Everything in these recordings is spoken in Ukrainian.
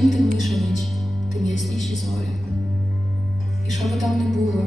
Чим темніша ніч, тим ясніші зорі. І що би там не було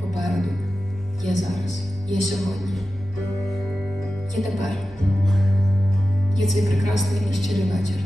попереду, є зараз, є сьогодні, є тепер, є цей прекрасний і щирий вечір.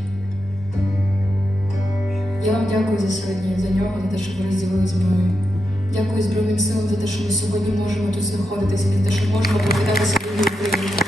Я вам дякую за сьогодні, за нього, за те, що ви розділили зі мною. Дякую Збройним силам за те, що ми сьогодні можемо тут знаходитися, за те, що можемо покидатися в Україні.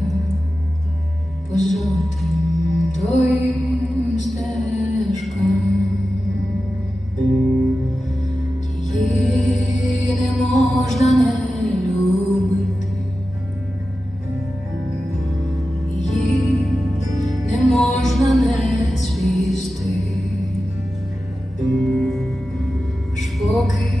Поки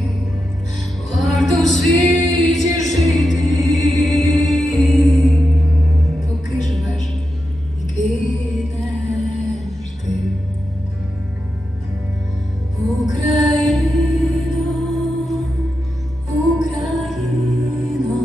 варто в світі жити, поки живеш і квітнеш ти. Україно, Україно,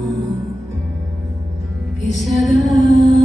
після далечі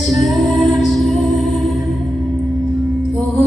серце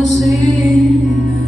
сина,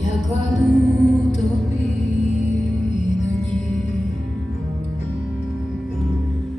я кладу тобі до ніг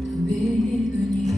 тобі до ніг.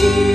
you.